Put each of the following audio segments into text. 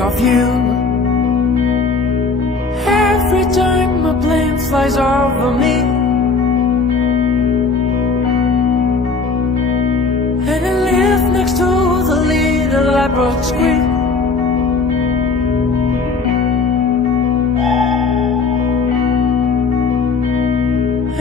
of you. Every time a plane flies over me. And I live next to the little light screen.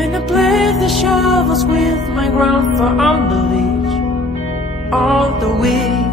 And I play the shovels with my grandpa on the beach All the week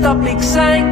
topic sign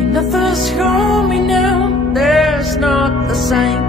And hold me now There's not a sign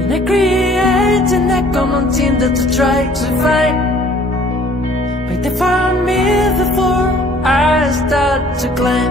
And I create an echo on Tinder to try to find. But found me before I start to climb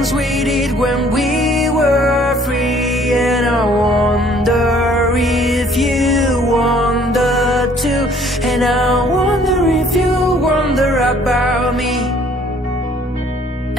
things we did when we were free. And I wonder if you wonder too. And I wonder if you wonder about me.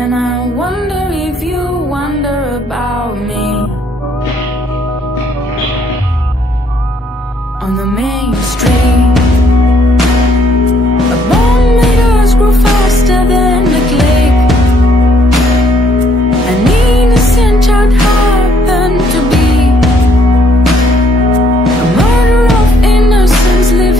And I wonder